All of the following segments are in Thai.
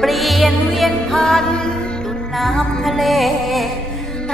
เปลี่ยนเวียนพันดุดน้ำทะเล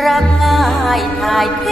รักง่ายถ่ายเท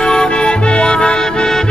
นอนวัน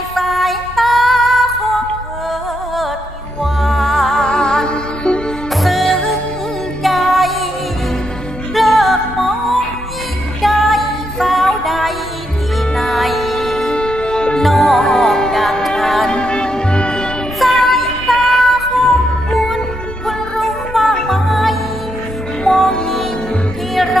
ไร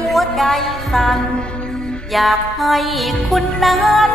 หัวใจสั่นอยากให้คุณนั้น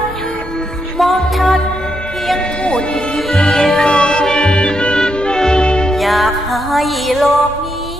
มองฉันเพียงผู้เดียว อยากให้โลกนี้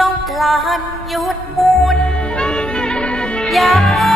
ต้องกลานหยุดมุน อยาก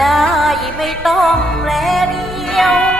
ได้ไม่ต้องแลเดียว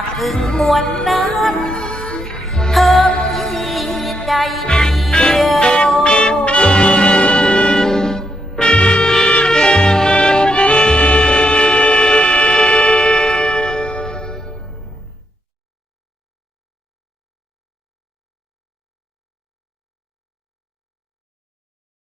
ากถึงมวลนนั้นเธอมีใจ